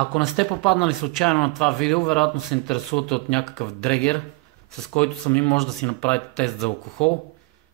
Ако не сте попаднали случайно на това видео, вероятно се интересувате от някакъв дрегер, с който сами може да си направите тест за алкохол.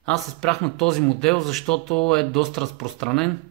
Аз се спрях на този модел, защото е доста разпространен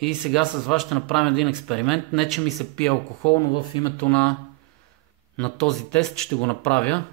и сега с вас ще направим един експеримент. Не, че ми се пие алкохол, но в името на, на този тест ще го направя.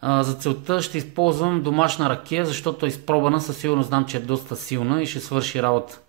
А, за целта ще използвам домашна ракия, защото е изпробана, със сигурност знам, че е доста силна и ще свърши работа.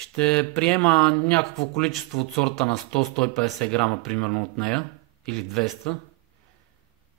Ще приема някакво количество от сорта на 100-150 грама, примерно от нея, или 200.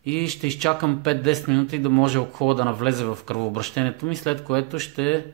И ще изчакам 5-10 минути да може алкохола да навлезе в кръвообращението ми, след което ще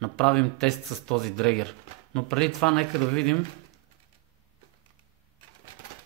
направим тест с този дрегер. Но преди това нека да видим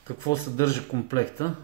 какво съдържа комплекта.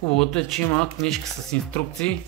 Хубавото е, че има книжка с инструкции.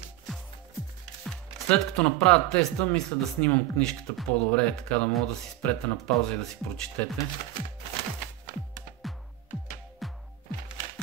След като направя теста, мисля да снимам книжката по-добре, така да мога да си спрете на пауза и да си прочетете.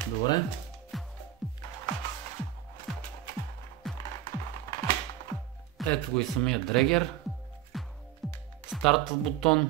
Добре. Ето го и самия дрегер. Стартов бутон.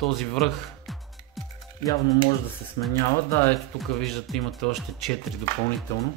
Този връх явно може да се сменява. Да, ето тук виждате имате още 4 допълнително.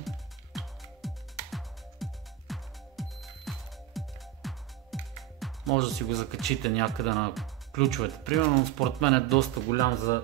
Може да си го закачите някъде на ключовете. Примерно според мен е доста голям за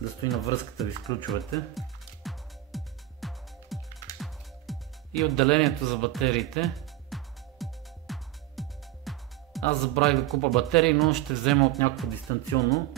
да стои на връзката ви с ключовете. И отделението за батериите. Аз забравих да купа батерии, но ще взема от някакво дистанционно.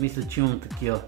Мисля, че имам такива.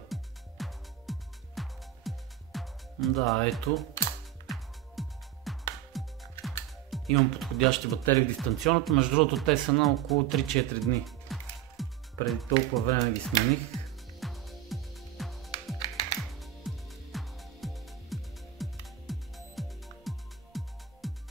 Да, ето. Имам подходящи батерии в дистанционната. Между другото, те са на около 3-4 дни. Преди толкова време ги смених.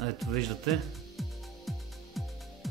Ето, виждате.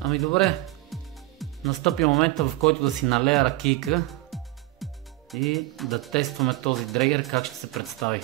Ами добре. Настъпи момента, в който да си налея ракийка и да тестваме този дрегер как ще се представи.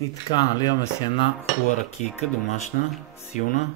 И така, наливаме си една хубава ракийка, домашна, силна.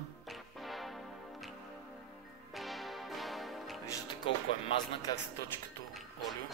Виждате колко е мазна, как се точи като олио.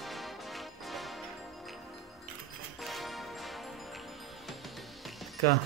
Така.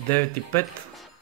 9,5.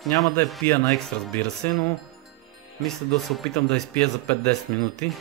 Няма да я пия на екс, разбира се, но мисля да се опитам да изпия за 5-10 минути.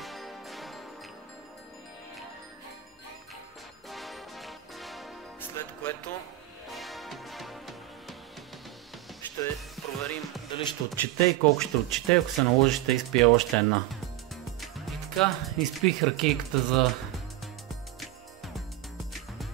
След което ще проверим дали ще отчете и колко ще отчете. Ако се наложи ще изпия още една. И така, изпих ракийката за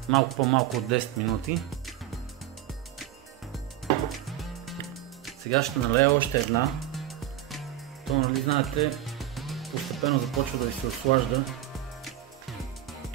малко по-малко от 10 минути. Сега ще налея още една то, нали знаете, постепенно започва да ви се ослажда.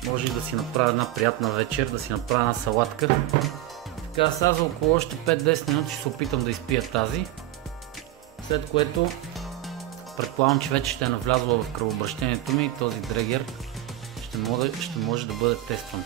Може да си направя една приятна вечер, да си направя една салатка. Така, сега за около още 5-10 минути ще се опитам да изпия тази. След което предполагам, че вече ще е навлязла в кръвообращението ми и този дрегер ще може, ще може да бъде тестван.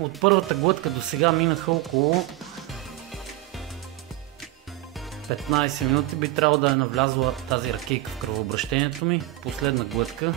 От първата глътка до сега минаха около 15 минути. Би трябвало да е навлязла тази ракейка в кръвообращението ми. Последна глътка.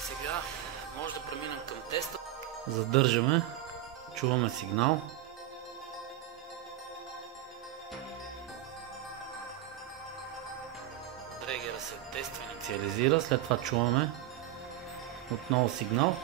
Сега може да преминем към теста. Задържаме. Чуваме сигнал. Тества инициализира, след това чуваме отново сигнал.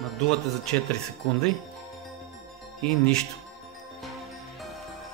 Надувате за 4 секунди и нищо.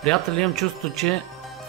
Приятели, имам чувство, че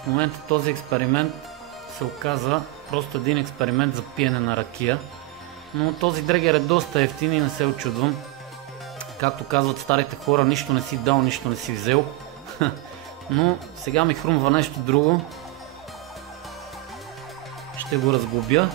в момента този експеримент се оказа просто един експеримент за пиене на ракия. Но този дрегер е доста ефтин и не се очудвам. Както казват старите хора, нищо не си дал, нищо не си взел. Но сега ми хрумва нещо друго. Ще го разглобя.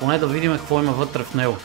Поне да видим какво има вътре в него.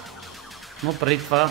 Но преди това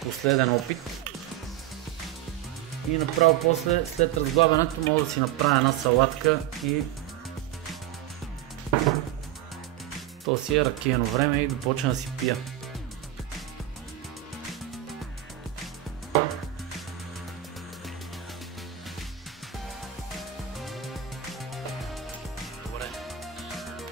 последен опит. И направо после, след разглабянето, мога да си направя една салатка и то си е ракияно време и да почна да си пия.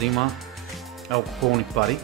Да има алкохолни пари.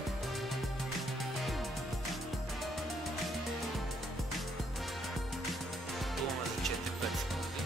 Дуваме за 4-5 секунди.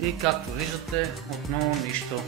И както виждате, отново нищо.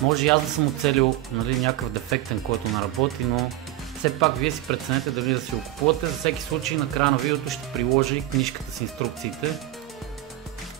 Може и аз да съм оцелил нали, някакъв дефектен, който не работи, но все пак вие си преценете дали да си го купувате. За всеки случай на края на видеото ще приложа и книжката с инструкциите.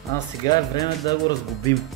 А сега е време да го разгубим.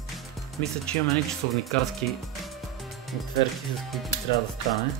Мисля, че имаме едни часовникарски отверки, с които трябва да стане.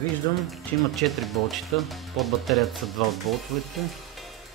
Виждам, че има 4 болчета. Под батерията са 2 от болтовете.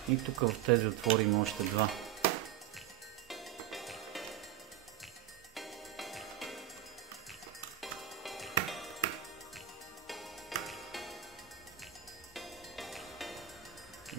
И тук в тези отвори има още два.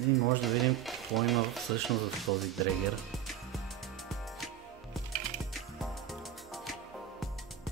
И може да видим какво има всъщност в този дрегер.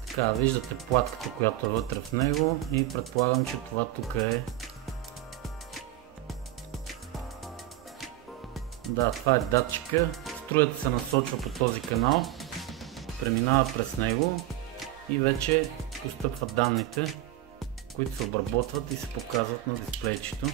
Така, виждате платката, която е вътре в него и предполагам, че това тук е Да, това е датчика. Струята се насочва по този канал, преминава през него и вече постъпват данните, които се обработват и се показват на дисплейчето.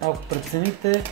Ако прецените,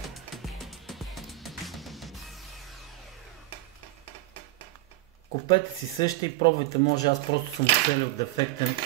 купете си същия и пробвайте, може аз просто съм оцелил дефектен.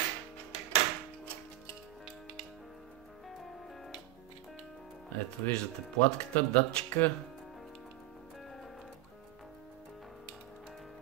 Ето виждате платката, датчика,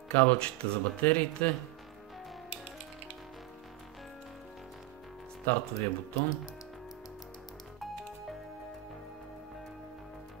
кабелчета за батериите, стартовия бутон.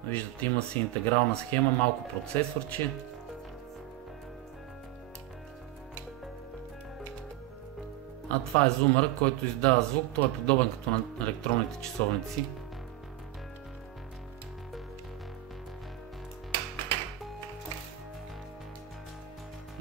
Виждате има си интегрална схема, малко процесорче. А това е зумъра, който издава звук, той е подобен като на електронните часовници.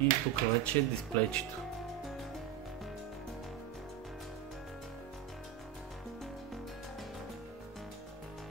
И тук вече е дисплейчето.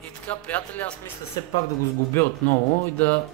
И така, приятели, аз мисля все пак да го сгубя отново и да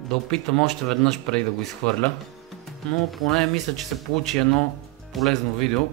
да опитам още веднъж преди да го изхвърля. Но поне мисля, че се получи едно полезно видео.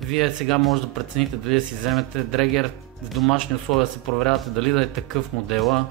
Вие сега може да прецените дали да си вземете дрегер в домашни условия се проверявате дали да е такъв модела,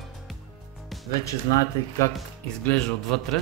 вече знаете как изглежда отвътре.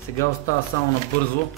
Сега остава само набързо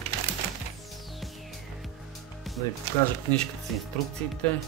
да ви покажа книжката с инструкциите.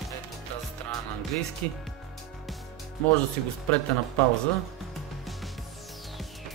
Ето от тази страна на английски. Може да си го спрете на пауза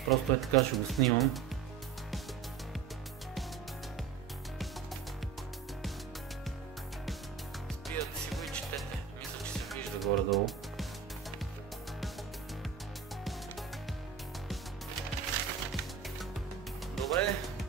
Просто е така ще го снимам. Спирате си го и четете. Мисля, че се вижда горе-долу.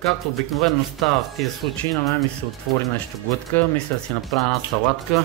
Както обикновено става в тези случаи, на мен ми се отвори нещо глътка. Мисля да си направя една салатка.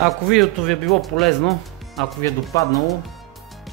Ако видеото ви е било полезно, ако ви е допаднало,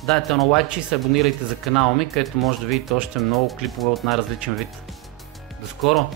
Дайте на лайкче и се абонирайте за канала ми, където може да видите още много клипове от най-различен вид. До скоро!